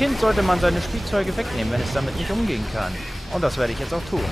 Kind sollte man seine Spielzeuge wegnehmen, wenn es damit nicht umgehen kann. Und das werde ich jetzt auch tun.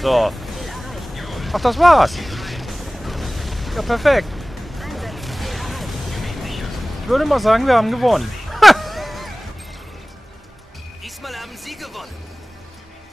So. Ach, das war's. Ja, perfekt. Ich würde mal sagen, wir haben gewonnen. Diesmal haben Sie gewonnen.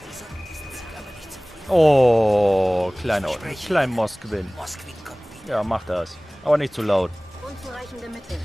Sie sollten diesen Sieg aber nicht zu früh. Oh, kleiner, klein kommt wieder. Ja, mach das. Aber nicht zu laut. Unzureichende Mittel.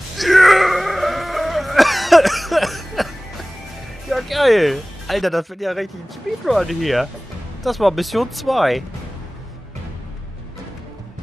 Ja, geil. Alter, das wird ja richtig ein Speedrun hier. Das war Mission 2.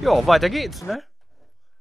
Ja, weiter geht's, ne?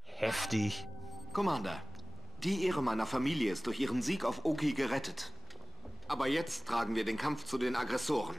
Heftig. Commander, die Ehre meiner Familie ist durch ihren Sieg auf Oki gerettet. Aber jetzt tragen wir den Kampf zu den Aggressoren.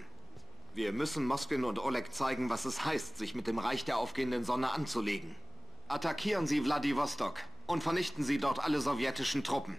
Wir müssen Moskin und Oleg zeigen, was es heißt, sich mit dem Reich der aufgehenden Sonne anzulegen. Attackieren Sie Vladivostok und vernichten Sie dort alle sowjetischen Truppen.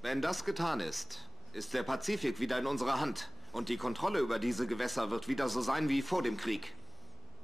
Wenn das getan ist, ist der Pazifik wieder in unserer Hand und die Kontrolle über diese Gewässer wird wieder so sein wie vor dem Krieg.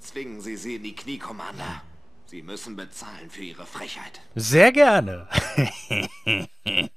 Zwingen Sie sie in die Knie, Commander. Sie müssen bezahlen für Ihre Frechheit. Sehr gerne.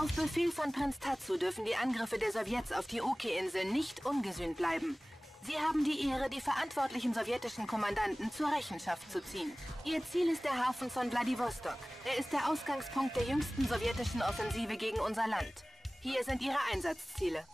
Auf Befehl von Prinz Tatsu dürfen die Angriffe der Sowjets auf die Oki-Insel nicht ungesühnt bleiben. Sie haben die Ehre, die verantwortlichen sowjetischen Kommandanten zur Rechenschaft zu ziehen. Ihr Ziel ist der Hafen von Vladivostok. Er ist der Ausgangspunkt der jüngsten sowjetischen Offensive gegen unser Land. Hier sind Ihre Einsatzziele.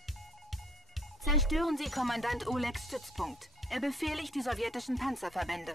Zerstören Sie Kommandant Olegs Stützpunkt. Er befehligt die sowjetischen Panzerverbände.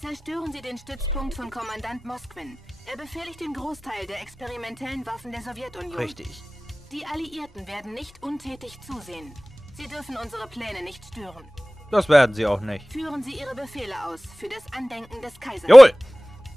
Zerstören Sie den Stützpunkt von Kommandant Moskwin. Er befehligt den Großteil der experimentellen Waffen der Sowjetunion. Richtig. Die Alliierten werden nicht untätig zusehen. Sie dürfen unsere Pläne nicht stören. Das werden sie auch nicht. Führen Sie Ihre Befehle aus für das Andenken des Kaisers. Jawohl.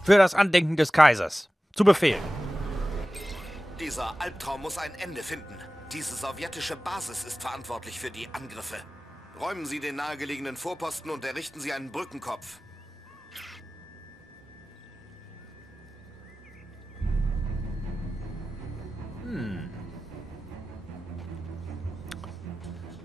Für das Andenken des Kaisers. Zu Befehl. Dieser Albtraum muss ein Ende finden. Diese sowjetische Basis ist verantwortlich für die Angriffe. Räumen Sie den nahegelegenen Vorposten und errichten Sie einen Brückenkopf.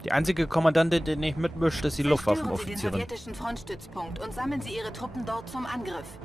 Die einzige Kommandantin, die nicht mitmischt, ist die Zerstören Sie den Luftwaffenoffizierin. sowjetischen Frontstützpunkt und sammeln Sie Ihre Truppen dort zum Angriff.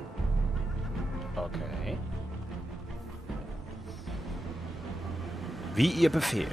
Okay. Wie ihr befehlt.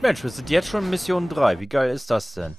Mensch, wir sind jetzt schon in Mission 3. Wie geil ist das denn?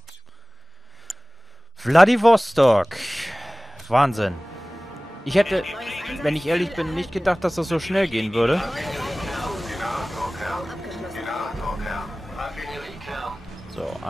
Vladivostok. Wahnsinn. Ich hätte, wenn ich ehrlich bin, nicht gedacht, dass das so schnell gehen würde.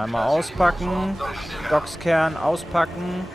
Einmal auspacken. Dockskern auspacken.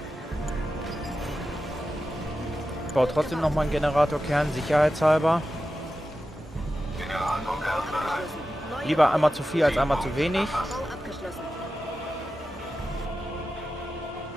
Ich baue trotzdem nochmal einen Generatorkern, sicherheitshalber. Lieber einmal zu viel als einmal zu wenig.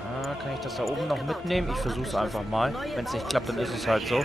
Ah, kann ich das da oben noch mitnehmen? Ich versuche es einfach mal. Wenn es nicht klappt, dann ist es halt so.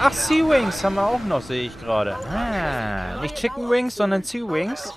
Ach, Sea Wings haben wir auch noch, sehe ich gerade. Ah, nicht Chicken Wings, sondern Sea Wings.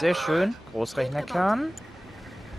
Sehr schön. Großrechnerkern.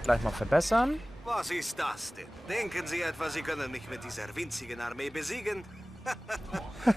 Gleich mal verbessern. Was ist das denn? Denken Sie etwa, Sie können mich mit dieser winzigen Armee besiegen?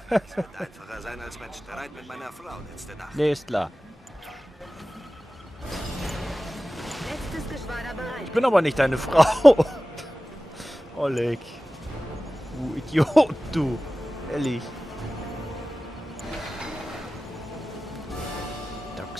Es wird einfacher sein als mein Streit mit meiner Frau letzte Nacht. Nee, ist klar. Ich bin aber nicht deine Frau. Oleg. Du Idiot, du. Ehrlich.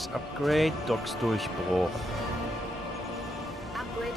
Docks Upgrade, Docks Durchbruch.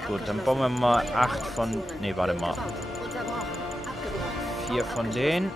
Gut, dann bauen wir mal Neue acht von- Operationen. nee, warte mal. Gebaut. Unterbrochen. Abgebrochen. Vier Bau von abgeschlossen. denen.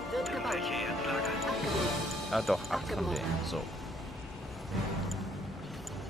Ah doch, acht von denen. So.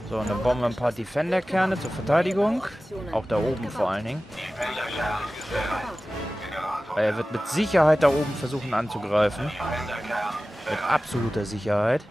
So, und dann bauen wir ein paar Defender-Kerne zur Verteidigung. Auch da oben vor allen Dingen. Weil er wird mit Sicherheit da oben versuchen anzugreifen. Mit absoluter Sicherheit.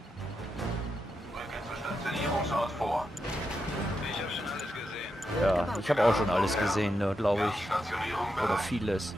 Ja, ich habe auch schon alles gesehen, ne, glaube ich. Oder vieles.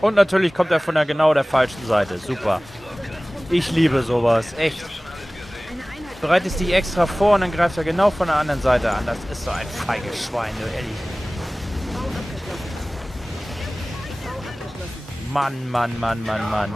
Und natürlich kommt er von der genau der falschen Seite. Super. Ich liebe sowas. Echt. Bereitest dich extra vor und dann greift er genau von der anderen Seite an. Das ist so ein feiges Schwein, du ehrlich. Mann, Mann, Mann, Mann, Mann.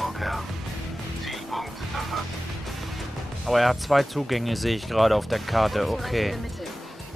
Aber er hat zwei Zugänge, sehe ich gerade auf der Karte. Okay.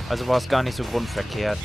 Also war es gar nicht so grundverkehrt.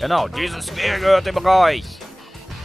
Genau, dieses Meer gehört dem Reich.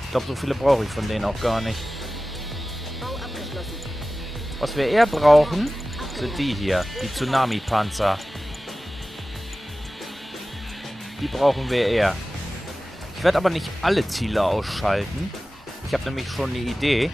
Ich glaube, so viele brauche ich von denen auch gar nicht. Was wir eher brauchen, sind die hier. Die Tsunami-Panzer. Die brauchen wir eher. Ich werde aber nicht alle Ziele ausschalten. Ich habe nämlich schon eine Idee.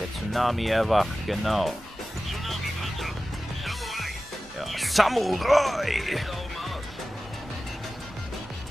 Der Tsunami erwacht, genau. Ja, Samurai!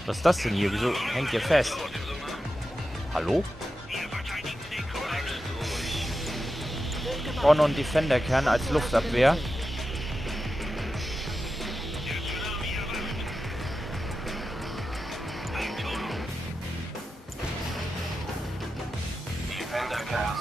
Was ist das denn hier? Wieso hängt ihr fest? Hallo? Noch einen Defender-Kern als Luftabwehr.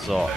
So.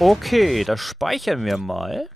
Okay, das speichern wir mal.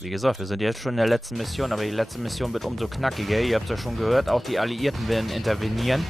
Wie gesagt, wir sind jetzt schon in der letzten Mission, aber die letzte Mission wird umso knackiger. Ihr habt es ja schon gehört, auch die Alliierten werden intervenieren.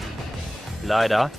Leider.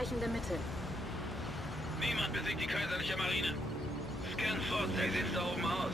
Unzureichende Mittel. Niemand besiegt die kaiserliche Marine. Scanford, wie sieht's da oben aus?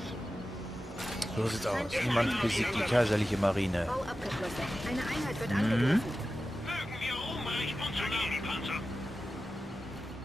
So sieht's aus. Niemand besiegt die kaiserliche Marine. Bau abgeschlossen. Eine Einheit wird Mhm.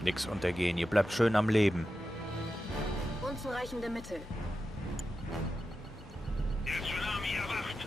Nix untergehen. Ihr bleibt schön am Leben. Unzureichende Mittel. Der Tsunami erwacht.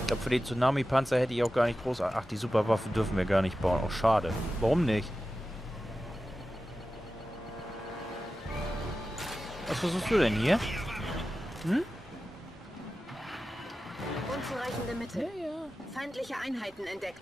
Ich glaube, für die Tsunami-Panzer hätte ich auch gar nicht groß... Ach, die Superwaffe dürfen wir gar nicht bauen. Auch schade. Warum nicht? Was versuchst du denn hier? Unzureichende Mittel. Feindliche Einheiten entdeckt.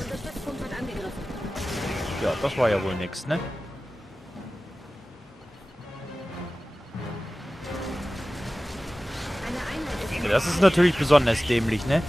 Unterstützpunkt wird angegriffen. Ja, das war ja wohl nix, ne? Das ist natürlich besonders dämlich, ne?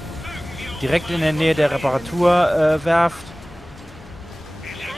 Direkt in der Nähe der Reparaturwerft.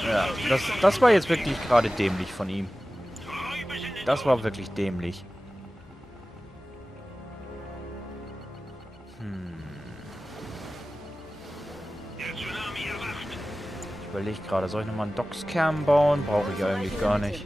Äh, ja, das, das war jetzt wirklich gerade dämlich von ihm. Das war wirklich dämlich. Ich überlege gerade, soll ich nochmal einen Dockskern bauen? Brauche ich eigentlich gar nicht.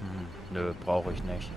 Hm, nö, brauche ich nicht.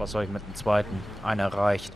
Was soll ich mit dem zweiten? Einer reicht.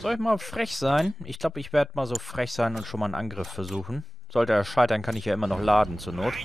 Soll ich mal frech sein? Ich glaube, ich werde mal so frech sein und schon mal einen Angriff versuchen. Sollte er scheitern, kann ich ja immer noch laden zur Not.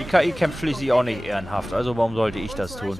Die KI kämpft schließlich auch nicht ehrenhaft, also warum sollte ich das tun?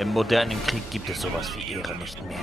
Im modernen Krieg gibt es sowas wie Ehre nicht mehr.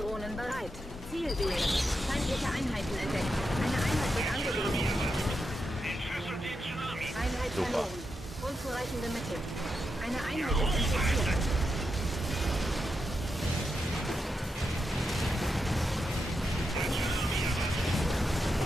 Abwehrdrohnen bereit. Ziel wählen. Feindliche Einheiten entdeckt. Eine Einheit wird angegriffen. Einheit Super. verloren. Unzureichende Mittel. Eine Einheit ist infiziert.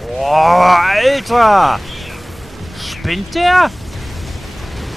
Boah, Alter! Spinnt der?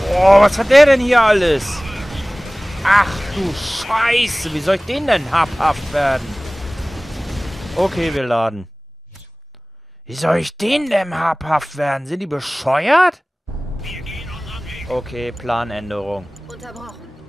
Boah, was hat der denn hier alles? Ach du Scheiße, wie soll ich den denn habhaft werden? Okay, wir laden. Wie soll ich den denn habhaft werden? Sind die bescheuert? Okay, Planänderung.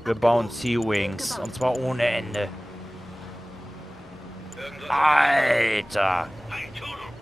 Wir bauen Sea-Wings. Und zwar ohne Ende. Alter!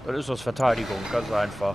Das ist das Verteidigung, ganz einfach.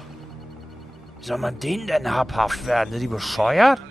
Wie soll man den denn habhaft werden? Sind die bescheuert?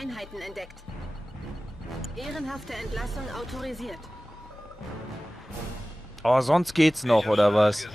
Einheiten entdeckt. Ehrenhafte Entlassung autorisiert. Aber sonst geht's noch, oder was?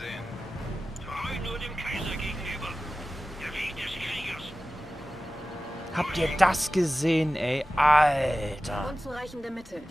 Habt ihr das gesehen, ey? Alter. Unzureichende Mittel.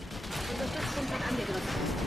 Unterstützung wird angegriffen.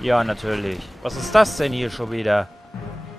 Ja, natürlich. Was ist das denn hier schon wieder?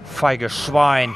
Feige Schwein.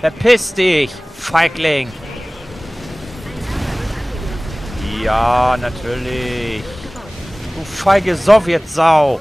Verpiss dich, Feigling. Ja, natürlich. Du feige Sowjetsau.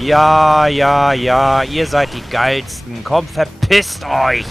Ja, ja, ja. Ihr seid die geilsten. Komm, verpisst euch.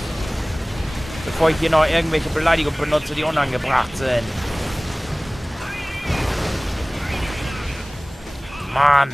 Bevor ich hier noch irgendwelche Beleidigungen benutze, die unangebracht sind. Mann.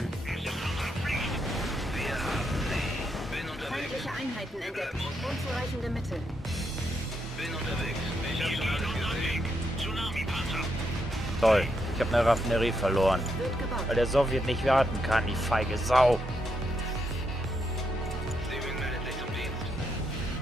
Feindliche Einheiten entdeckt. Unzureichende Mittel. Bin unterwegs. Toll. Ich habe eine Raffinerie verloren. Weil der Sowjet nicht warten kann, die feige Sau.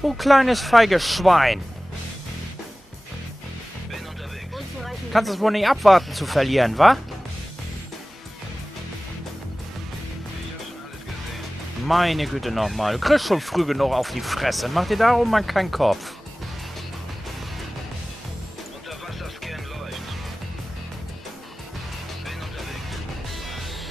Du kleines feiges Schwein. Kannst es wohl nicht abwarten zu verlieren, wa? Meine Güte nochmal. Du kriegst schon früh genug auf die Fresse. Mach dir darum mal keinen Kopf.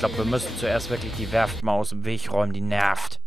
Glaube, wir müssen zuerst wirklich die Werft mal aus dem Weg räumen. Die nervt.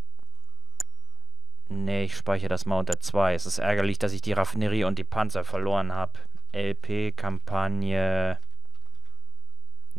Nee, ich speichere das mal unter 2. Es ist ärgerlich, dass ich die Raffinerie und die Panzer verloren habe. LP, Kampagne.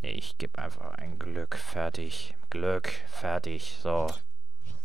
Nee, ich gebe einfach ein Glück. Fertig. Glück. Fertig. So.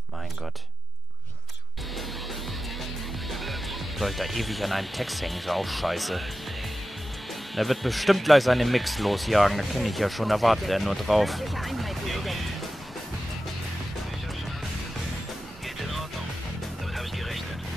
Mein Gott. Soll ich da ewig an einem Text hängen? Ist auch scheiße. Er wird bestimmt gleich seine Mix losjagen. Da kenne ich ja schon. Da wartet er nur drauf.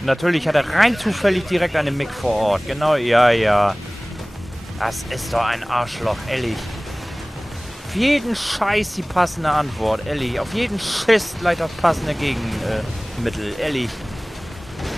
Natürlich hat er rein zufällig direkt eine Mick vor Ort. Genau, ja, ja. Das ist doch ein Arschloch, ehrlich. Auf jeden Scheiß die passende Antwort, ehrlich. Auf jeden Schiss gleich das passende Gegenmittel, ehrlich.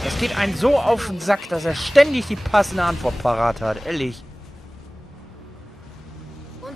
Das geht einen so auf den Sack, dass er ständig die passende Antwort parat hat, ehrlich.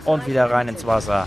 Und wieder rein ins Wasser.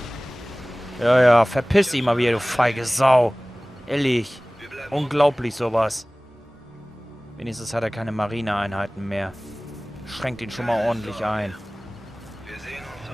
Ja, ja, verpiss dich mal wieder, du feige Sau. Ehrlich. Unglaublich sowas. Wenigstens hat er keine Marineeinheiten mehr. Schränkt ihn schon mal ordentlich ein. Wir sehen uns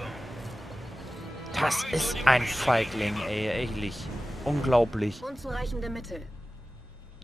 so. Das ist ein Feigling, ey, ehrlich. Unglaublich. Unzureichende Mittel.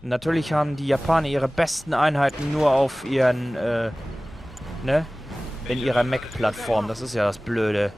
Natürlich haben die Japaner ihre besten Einheiten nur auf ihren, äh, ne? In ihrer Mech-Plattform. Das ist ja das Blöde.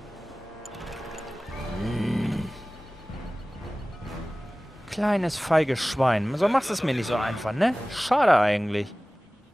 Kleines feiges Schwein. So machst du es mir nicht so einfach, ne? Schade eigentlich.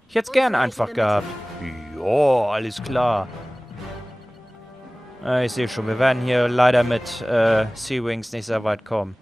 Ich hätte es gern einfach gehabt. Ja, alles klar. Äh, ich sehe schon, wir werden hier leider mit äh, Sea Wings nicht sehr weit kommen.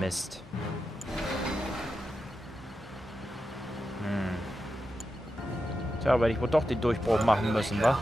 Mist. Hm. Tja, werde ich wohl doch den Durchbruch machen müssen, wa?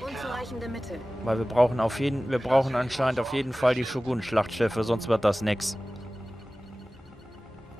Unzureichende Mittel. Weil wir brauchen auf jeden, wir brauchen anscheinend auf jeden Fall die Shogun-Schlachtschiffe, sonst wird das nix.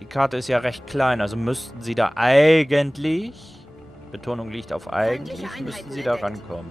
Die Karte ist ja recht klein, also müssten sie da eigentlich, Betonung liegt auf eigentlich, müssten sie da rankommen.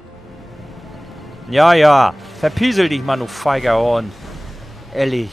Ja, ja, verpiesel dich, Mann, du feiger Hund. Ehrlich.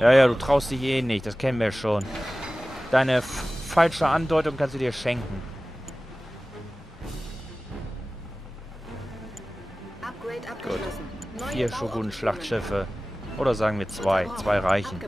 Ja, ja, du traust dich eh nicht, das kennen wir schon. Deine falsche Andeutung kannst du dir schenken. Neue Vier. Shogun-Schlachtschiffe. Oder sagen wir zwei. Zwei reichen.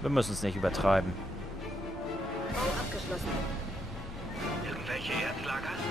Wir müssen es nicht übertreiben.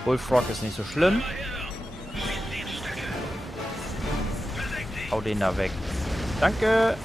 Bullfrog ist nicht so schlimm. Hau den da weg. Danke.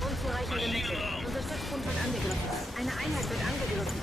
Unzureichende Mittel. Unterstützung wird angegriffen. Eine Einheit wird angegriffen.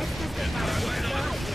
Letztes Gefahr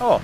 Oh.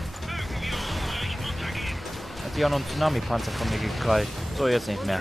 Hat sich auch noch ein Tsunami-Panzer von mir gekrallt. So, jetzt nicht mehr.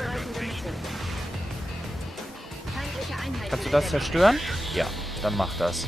Kannst du das zerstören? Ja, dann mach das.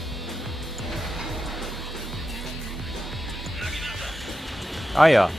Ah ja.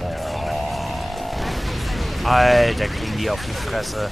Oh. Alter, kriegen die auf die Fresse.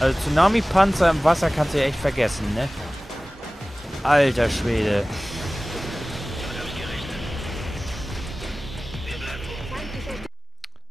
Also Tsunami-Panzer im Wasser kannst du ja echt vergessen, ne? Alter Schwede.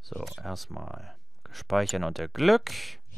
So, erstmal speichern unter Glück.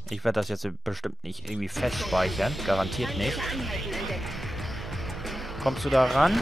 Ich werde das jetzt bestimmt nicht irgendwie festspeichern. Garantiert nicht. Kommst du da ran?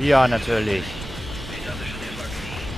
Ja, natürlich.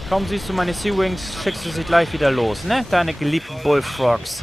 Kaum siehst du meine Sea-Wings, schickst du sie gleich wieder los, ne? Deine geliebten Bullfrogs.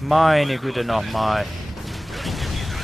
Meine Güte nochmal.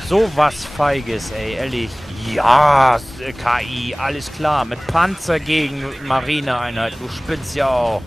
So was Feiges, ey, ehrlich. Ja, KI, alles klar. Mit Panzer gegen Marineeinheit. Du spinnst ja auch.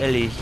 Ehrlich.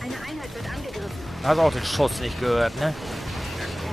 Eine Einheit wird angegriffen. Hast auch den Schuss nicht gehört, ne?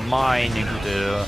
Meine Güte.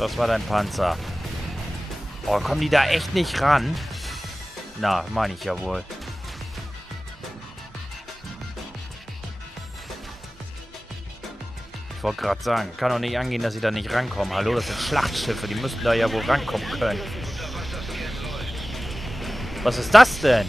Das war dein Panzer. Oh, kommen die da echt nicht ran? Na, meine ich ja wohl. Ich wollte gerade sagen, kann doch nicht angehen, dass sie da nicht rankommen. Hallo, das sind Schlachtschiffe, die müssten da ja wohl rankommen können. Was ist das denn?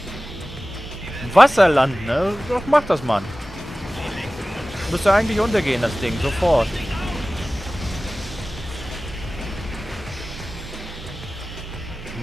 Wasserland, ne? Doch, mach das, Mann. Müsste eigentlich untergehen, das Ding, sofort.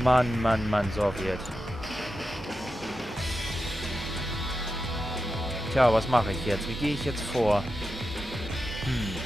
Mann, Mann, Mann, Sowjet. Tja, was mache ich jetzt? Wie gehe ich jetzt vor? Hm.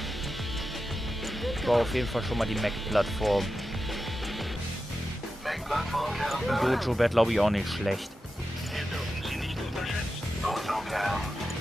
Ich baue auf jeden Fall schon mal die Mac-Plattform. Ein Dojo wäre, glaube ich, auch nicht schlecht.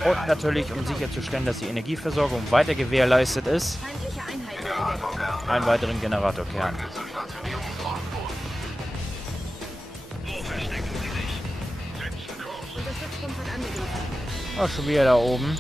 Und natürlich, um sicherzustellen, dass die Energieversorgung weiter gewährleistet ist, einen weiteren Generatorkern. Oh, schon wieder da oben.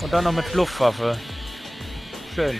Und dann noch mit Luftwaffe. Schön.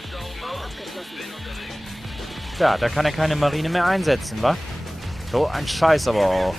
Ja, da kann er keine Marine mehr einsetzen, wa? So ein Scheiß aber auch.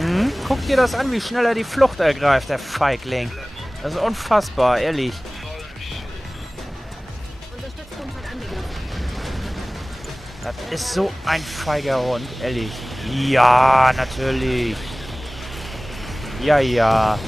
Hm, guck dir das an, wie schnell er die Flucht ergreift, der Feigling. Das ist unfassbar, ehrlich. Ist so ein feiger Hund, ehrlich. Ja, natürlich. Ja, ja.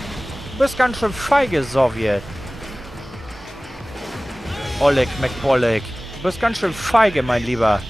Du bist ganz schön feige, Sowjet. Oleg McBollek. Du bist ganz schön feige, mein Lieber.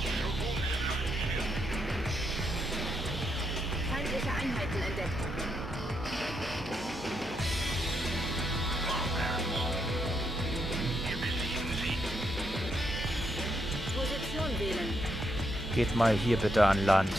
Geht mal hier bitte an Land.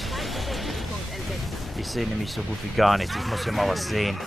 Ich sehe nämlich so gut wie gar nichts. Ich muss hier mal was sehen.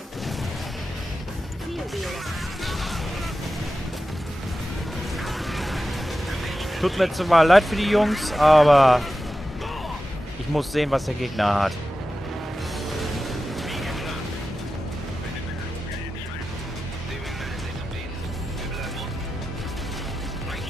Tut mir zwar leid für die Jungs, aber ich muss sehen, was der Gegner hat.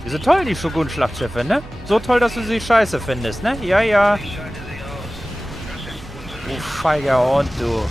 Die sind toll, die Shogun-Schlachtschiffe, ne? So toll, dass du sie scheiße findest, ne? Ja, ja. Du feiger Hund, du.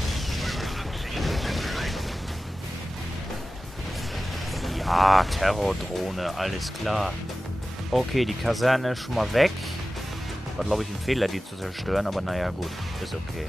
Ja, Terrordrohne, alles klar. Okay, die Kaserne ist schon mal weg. War, glaube ich, ein Fehler, die zu zerstören, aber naja, gut. Ist okay.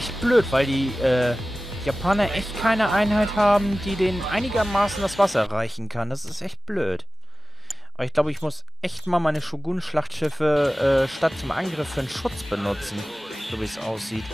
Echt blöd, weil die äh, Japaner echt keine Einheit haben, die denen einigermaßen das Wasser reichen kann. Das ist echt blöd. Aber ich glaube, ich muss echt mal meine Shogun-Schlachtschiffe äh, statt zum Angriff für einen Schutz benutzen. So wie es aussieht.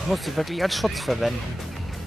Ich muss sie wirklich als Schutz verwenden.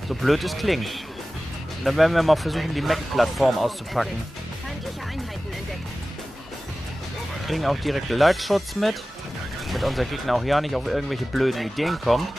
So blöd es klingt. Und dann werden wir mal versuchen, die Mech-Plattform auszupacken. Kriegen auch direkt Leitschutz mit. Damit unser Gegner auch ja nicht auf irgendwelche blöden Ideen kommt.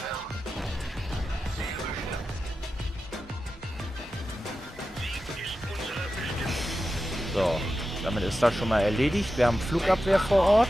So, damit ist das schon mal erledigt. Wir haben Flugabwehr vor Ort.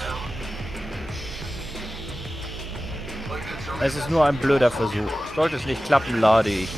Es ist nur ein blöder Versuch. Sollte es nicht klappen, lade ich.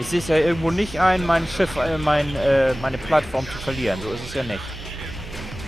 Ich sehe es ja irgendwo nicht ein, mein Schiff, äh, mein, äh, meine Plattform zu verlieren. So ist es ja nicht.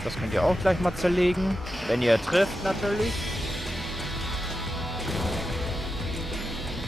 Das könnt ihr auch gleich mal zerlegen. Wenn ihr trifft, natürlich.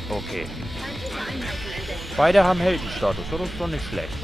Okay. Beide haben Heldenstatus. Das ist doch nicht schlecht.